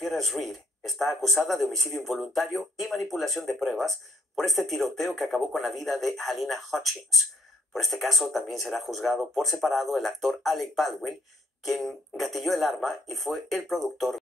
Gutiérrez Reed está acusada de homicidio involuntario y manipulación de pruebas por este tiroteo que acabó con la vida de Halina Hutchins. Por este caso también será juzgado por separado el actor Alec Baldwin, quien gatilló el arma y fue el productor